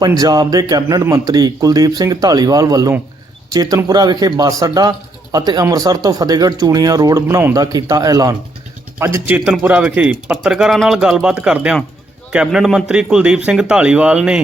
ਪੰਜਾਬ ਦੇ ਕੈਬਨਿਟ ਮੰਤਰੀ ਕੁਲਦੀਪ ਸਿੰਘ ਢਾਲੀਵਾਲ ਵੱਲੋਂ ਚੇਤਨਪੁਰਾ ਵਿਖੇ ਬੱਸ ਅੱਡਾ ਅਤੇ ਅੰਮ੍ਰਿਤਸਰ ਤੋਂ ਫਤਿਹਗੜ੍ਹ ਚੂੜੀਆਂ ਰੋਡ ਬਣਾਉਣ ਦਾ ਕੀਤਾ ਐਲਾਨ। ਅੱਜ ਚੇਤਨਪੁਰਾ ਵਿਖੇ ਪੱਤਰਕਾਰਾਂ ਨਾਲ ਗੱਲਬਾਤ ਕਰਦਿਆਂ ਕੈਬਨਿਟ ਮੰਤਰੀ ਕੁਲਦੀਪ ਸਿੰਘ ਢਾਲੀਵਾਲ ਨੇ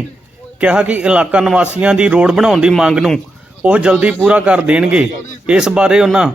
ਕਿਹਾ ਕਿ ਇਲਾਕਾ ਨਿਵਾਸੀਆਂ ਦੀ ਰੋਡ ਬਣਾਉਣ ਦੀ ਮੰਗ ਨੂੰ ਉਹ ਜਲਦੀ ਪੂਰਾ ਕਰ ਦੇਣਗੇ। ਇਸ ਬਾਰੇ ਉਹਨਾਂ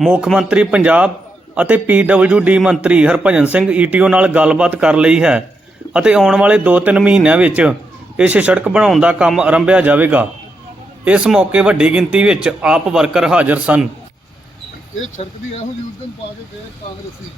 ਮੁੱਖ ਮੰਤਰੀ ਪੰਜਾਬ ਅਤੇ ਪੀਡਬਲਯੂਡੀ ਮੰਤਰੀ ਹਰਭਜਨ ਸਿੰਘ ਈਟੀਓ ਨਾਲ ਗੱਲਬਾਤ ਕਰ ਲਈ ਹੈ ਅਤੇ ਆਉਣ ਵਾਲੇ 2-3 ਮਹੀਨਿਆਂ ਵਿੱਚ ਇਸ ਸੜਕ ਬਣਾਉਣ ਦਾ ਕੰਮ ਆਰੰਭਿਆ ਜਾਵੇਗਾ। ਇਸ ਮੌਕੇ ਵੱਡੀ ਗਿਣਤੀ ਵਿੱਚ ਆਪ ਵਰਕਰ ਹਾਜ਼ਰ ਸਨ। ਇਹ ਸੜਕ ਦੀ ਇਹੋ ਜਿਹੀ ਉਲਝਣ ਪਾ ਕੇ ਗਏ ਕਾਂਗਰਸੀ।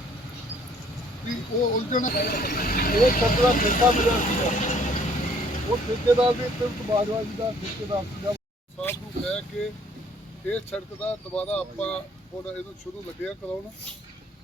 ਵੀ ਉਹ ਉਲਝਣ ਇਹ ਸੜਕ ਦਾ ਠੇਕਾ ਮਿਲਿਆ ਸੀਗਾ। ਉਹ ਠੇਕੇਦਾਰ ਵੀ ਤੇ ਸਮਾਜਵਾਦੀ ਦਾ, ਠੇਕੇਦਾਰ ਸੀਗਾ ਸਾਹਿਬ ਨੂੰ ਕਹਿ ਕੇ ਇਹ ਸੜਕ ਦਾ ਦੁਬਾਰਾ ਆਪਾਂ ਹੁਣ ਇਹਨੂੰ ਸ਼ੁਰੂ ਲੱਗਿਆ ਕਰਾਉਣ।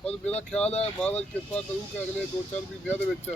ਪਰ ਮੇਰਾ ਖਿਆਲ ਹੈ ਮਹਾਰਾਜ ਕਿਰਪਾ ਕਰੂ ਕਿ ਅਗਲੇ 2-4 ਮਹੀਨਿਆਂ ਦੇ ਵਿੱਚ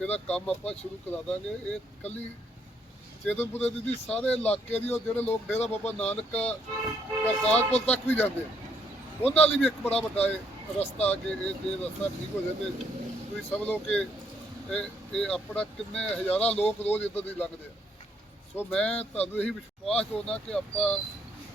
ਇਹਦਾ ਕੰਮ ਆਪਾਂ ਸ਼ੁਰੂ ਕਰਾ ਦਾਂਗੇ। ਇਹ ਕੱਲੀ ਚੇਤਨਪੁਰੇ ਦੀ ਸਾਰੇ ਇਲਾਕੇ ਦੀ ਉਹ ਜਿਹੜੇ ਲੋਕ ਡੇਰਾ ਬਾਬਾ ਨਾਨਕ, ਕਰਤਾਰਪੁਰ ਤੱਕ ਵੀ ਜਾਂਦੇ ਉਹਨਾਂ ਲਈ ਵੀ ਇੱਕ ਬੜਾ ਵੱਡਾ ਇਹ ਰਸਤਾ ਆ ਕੇ ਇਹ ਜੇ ਰਸਤਾ ਠੀਕ ਹੋ ਜਾਵੇ ਤੁਸੀਂ ਸਮਝ ਲਓ ਕਿ ਇਹ ਇਹ ਆਪਣਾ ਕਿੰਨੇ ਹਜ਼ਾਰਾਂ ਲੋਕ ਰੋਜ਼ ਇੱਧਰ ਦੀ ਲੰਘਦੇ ਆ। ਸੋ ਮੈਂ ਤੁਹਾਨੂੰ ਇਹੀ ਵਿਸ਼ਵਾਸ ਦਿੰਦਾ ਕਿ ਆਪਾਂ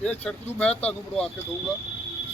ਇਹ ਸੜਕ ਨੂੰ ਮੈਂ ਤੁਹਾਨੂੰ ਬਣਵਾ ਕੇ ਦਊਂਗਾ।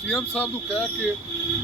ਸੀਐਮ ਸਾਹਿਬ ਨੂੰ ਕਹਿ ਕੇ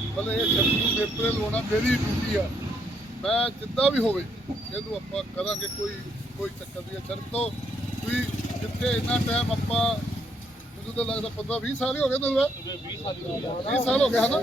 ਮਤਲਬ ਇਹ ਸੜਕ ਨੂੰ ਮੇਰੇ ਲਾਉਣਾ ਮੇਰੀ ਡਿਊਟੀ ਆ। ਮੈਂ ਜਿੱਦਾਂ ਵੀ ਹੋਵੇ, ਇਹਨੂੰ ਆਪਾਂ ਕਰਾਂਗੇ ਕੋਈ ਕੋਈ ਚੱਕਰ ਨਹੀਂ ਹੈ। ਤੋਂ ਤੁਸੀਂ ਜਿੱਥੇ ਇੰਨਾ ਟਾਈਮ ਆਪਾਂ, ਮੈਨੂੰ ਤਾਂ ਲੱਗਦਾ 15 20 ਸਾਲ ਹੀ ਹੋ ਗਏ ਤੁਹਾਨੂੰ 20 ਸਾਲ ਹੋ ਗਏ ਹਨਾ?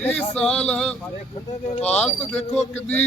20 ਸਾਲ ਹਾਲਤ ਦੇਖੋ ਕਿੰਨੀ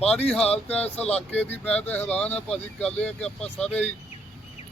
ਮਾੜੀ ਹਾਲਤ ਹੈ ਇਸ ਇਲਾਕੇ ਦੀ। ਮੈਂ ਤਾਂ ਹੈਰਾਨ ਹਾਂ ਭਾਜੀ, ਗੱਲ ਇਹ ਕਿ ਆਪਾਂ ਸਾਰੇ ਹੀ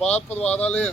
ਬਾਪ ਪਰਿਵਾਰ ਵਾਲੇ ਆ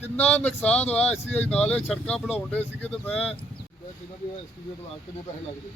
ਕਿੰਨਾ ਨੁਕਸਾਨ ਹੋਇਆ, ਅਸੀਂ ਨਾਲੇ ਸੜਕਾਂ ਬਣਾਉਣ ਦੇ ਸੀਗੇ ਤੇ ਮੈਂ ਕਿੰਨਾ ਦੀ ਐਸਟੀਮੇਟ ਲਾ ਕੇ ਕਿੰਨੇ ਪੈਸੇ ਲੱਗਦੇ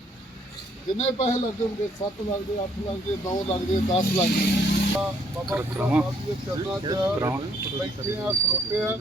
ਜਿੰਨੇ ਪੈਸੇ ਲੱਗਦੇ ਹੁੰਦੇ 7 ਲੱਗਦੇ 8 ਲੱਗਦੇ 9 ਲੱਗਦੇ 10 ਲੱਗਦੇ। ਬਾਬਾ ਬੁੱਢਾ ਸਾਹਿਬ ਦੇ ਚਰਨਾਂ 'ਚ ਬੈਠੇ ਆ ਖਲੋਤੇ ਆ।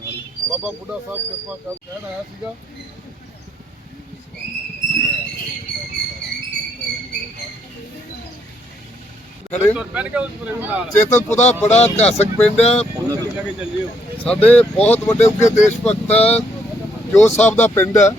ਬਾਬਾ ਬੁੱਢਾ ਸਾਹਿਬ ਕਿਰਪਾ ਕਰ ਕਹਿਣ ਆਇਆ ਸੀਗਾ। ਖੜੇ। ਚੇਤਨਪੁਰਾ ਬੜਾ ਇਤਿਹਾਸਕ ਪਿੰਡ ਹੈ ਸਾਡੇ ਬਹੁਤ ਵੱਡੇ ਉੱਗੇ ਦੇਸ਼ ਭਗਤ ਹੈ ਜੋ ਸਾਹਿਬ ਦਾ ਪਿੰਡ ਹੈ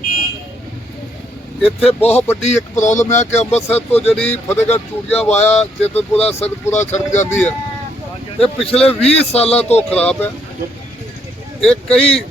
ਇੱਥੇ ਬਹੁਤ ਵੱਡੀ ਇੱਕ ਪ੍ਰੋਬਲਮ ਹੈ ਕਿ ਅੰਮ੍ਰਿਤਸਰ ਤੋਂ ਜਿਹੜੀ ਫਤਿਹਗੜ੍ਹ ਚੂੜੀਆਂ ਵਾਇਆ ਚੇਤਨਪੁਰਾ, ਸੰਗਤਪੁਰਾ ਸੜਕ ਜਾਂਦੀ ਹੈ। ਇਹ ਪਿਛਲੇ 20 ਸਾਲਾਂ ਤੋਂ ਖਰਾਬ ਹੈ। ਇਹ ਕਈ,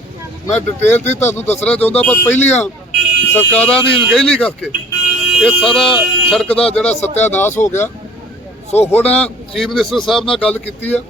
ਮੈਂ ਡਿਟੇਲ ਤੇ ਤੁਹਾਨੂੰ ਦੱਸਣਾ ਚਾਹੁੰਦਾ, ਪਰ ਪਹਿਲੀਆਂ ਸਰਕਾਰਾਂ ਦੀ ਅਣਗਹਿਲੀ ਕਰਕੇ ਇਹ ਸਾਰਾ ਸੜਕ ਦਾ ਜਿਹੜਾ ਸਤਿਆਨਾਸ਼ ਹੋ ਗਿਆ। ਸੋ ਹੁਣ ਚੀਫ ਮਿਨਿਸਟਰ ਸਾਹਿਬ ਨਾਲ ਗੱਲ ਕੀਤੀ ਹੈ।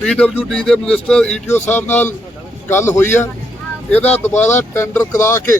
ਪੀਡਬਲਯੂਡੀ ਦੇ ਮਿਨਿਸਟਰ ਈਟੀਓ ਸਾਹਿਬ ਨਾਲ ਗੱਲ ਹੋਈ ਹੈ। ਇਹਦਾ ਦੁਬਾਰਾ ਟੈਂਡਰ ਕਰਾ ਕੇ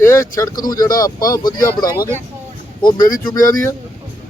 ਇਹ ਸੜਕ ਨੂੰ ਜਿਹੜਾ ਆਪਾਂ ਵਧੀਆ ਬਣਾਵਾਂਗੇ, ਉਹ ਮੇਰੀ ਜ਼ਿੰਮੇਵਾਰੀ ਹੈ।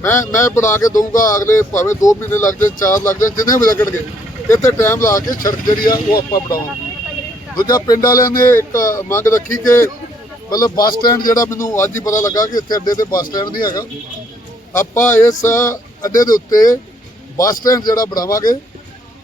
ਮੈਂ ਮੈਂ ਬਣਾ ਕੇ ਦਊਂਗਾ ਅਗਲੇ ਭਾਵੇਂ 2 ਮਹੀਨੇ ਲੱਗ ਜਾਣ 4 ਲੱਗ ਜਾਣ, ਜਿੰਨੇ ਵੀ ਲੱਗਣਗੇ। ਇੱਥੇ ਟਾਈਮ ਲਾ ਕੇ ਸੜਕ ਜਿਹੜੀ ਆ, ਉਹ ਆਪਾਂ ਬਣਾਵਾਂਗੇ। ਦੂਜਾ ਪਿੰਡ ਵਾਲਿਆਂ ਨੇ ਇੱਕ ਮੰਗ ਰੱਖੀ ਕਿ ਮਤਲਬ ਬੱਸ ਸਟੈਂਡ ਜਿਹੜਾ ਮੈਨੂੰ ਅੱਜ ਹੀ ਪਤਾ ਲੱਗਾ ਕਿ ਇੱਥੇ ਅੱਡੇ ਤੇ ਬੱਸ ਸਟੈਂਡ ਨਹੀਂ ਹੈਗਾ। ਆਪਾਂ ਇਸ ਅੱਡੇ ਦੇ ਉੱਤੇ ਬੱਸ ਸਟੈਂਡ ਜਿਹੜਾ ਬਣਾਵਾਂਗੇ,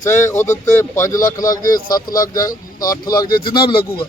ਚਾਹੇ ਉਹਦੇ ਤੇ 5 ਲੱਖ ਲੱਗ ਜੇ 7 ਲੱਖ ਜਾਂ 8 ਲੱਖ ਜੇ ਜਿੰਨਾ ਵੀ ਲੱਗੂਗਾ।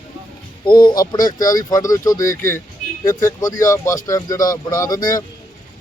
ਉਹ ਆਪਣੇ ਇਖਤਿਆਰੀ ਫੰਡ ਦੇ ਵਿੱਚੋਂ ਦੇ ਕੇ ਇੱਥੇ ਇੱਕ ਵਧੀਆ ਬੱਸ ਸਟੈਂਡ ਜਿਹੜਾ ਬਣਾ ਦਿੰਦੇ ਆ।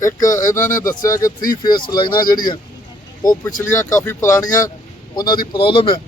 ਇੱਕ ਇਹਨਾਂ ਨੇ ਦੱਸਿਆ ਕਿ 3 ਫੇਸ ਲਾਈਨਾਂ ਜਿਹੜੀਆਂ, ਉਹ ਪਿਛਲੀਆਂ ਕਾਫੀ ਪੁਰਾਣੀਆਂ, ਉਹਨਾਂ ਦੀ ਪ੍ਰੋਬਲਮ ਹੈ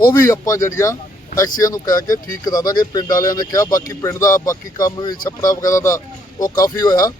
ਉਹ ਵੀ ਆਪਾਂ ਜਿਹੜੀਆਂ ਟੈਕਸੀਆਂ ਨੂੰ ਕਹਿ ਕੇ ਠੀਕ ਕਰਾ ਦਾਂਗੇ। ਪਿੰਡ ਵਾਲਿਆਂ ਨੇ ਕਿਹਾ, ਬਾਕੀ ਪਿੰਡ ਦਾ, ਬਾਕੀ ਕੰਮ ਵੀ ਛੱਪੜਾ ਵਗੈਰਾ ਦਾ ਉਹ ਕਾਫੀ ਹੋਇਆ।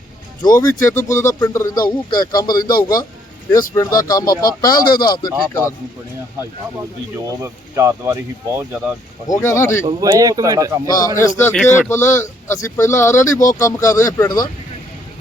ਜੋ ਵੀ ਚੇਤਨਪੁਰੇ ਦਾ ਪਿੰਡ ਰਹਿੰਦਾ ਉਹ ਕ- ਕੰਮ ਰਹਿੰਦਾ ਹੋਊਗਾ ਇਸ ਪਿੰਡ ਦਾ ਕੰਮ ਆਪਾਂ ਪਹਿਲ ਦੇ ਆਧਾਰ ਤੇ ਠੀਕ ਕਰਾਂਗੇ। ਬਣੇ ਆ ਹਾਈ ਸਕੂਲ ਦੀ ਜੋਬ ਚਾਰ ਦੀਵਾਰੀ ਹੀ ਬਹੁਤ ਜ਼ਿਆਦਾ ਹੋ ਗਿਆ ਨਾ ਠੀਕ? ਭਾਈ ਇੱਕ ਮਿੰਟ। ਹਾਂ ਇਸ ਕਰਕੇ ਮਤਲਬ ਅਸੀਂ ਪਹਿਲਾਂ ਆਲਰੇਡੀ ਬਹੁਤ ਕੰਮ ਕਰ ਰਹੇ ਹਾਂ ਪਿੰਡ ਦਾ।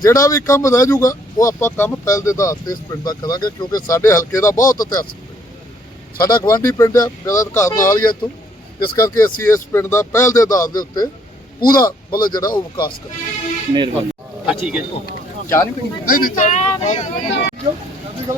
ਜਿਹੜਾ ਵੀ ਕੰਮ ਰਹਿ ਜਾਊਗਾ ਉਹ ਆਪਾਂ ਕੰਮ ਪਹਿਲ ਦੇ ਆਧਾਰ ਤੇ ਇਸ ਪਿੰਡ ਦਾ ਕਰਾਂਗੇ ਕਿਉਂਕਿ ਸਾਡੇ ਹਲਕੇ ਦਾ ਬਹੁਤ ਇਤਿਹਾਸ ਹੈ। ਸਾਡਾ ਗਵਾਂਢੀ ਪਿੰਡ ਹੈ ਮੇਰਾ ਘਰ ਨਾਲ ਹੀ ਹੈ ਇੱਥੋਂ। ਇਸ ਕਰਕੇ ਅਸੀਂ ਇਸ ਪਿੰਡ ਦਾ ਪਹਿਲ ਦੇ ਆਧਾਰ ਦੇ ਉੱਤੇ ਪੂਰਾ ਮਤਲਬ ਜਿਹੜਾ ਉਹ ਵਿਕਾਸ ਕਰਾਂਗੇ। ਮਿਹਰਬਾਨੀ। ਆ ਠੀਕ ਹੈ ਜੀ। ਚਾਹ ਨਹੀਂ ਪੀਣੀ? ਨਹੀਂ ਨਹੀਂ। Thank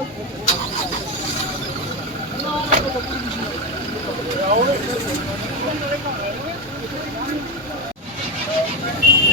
you.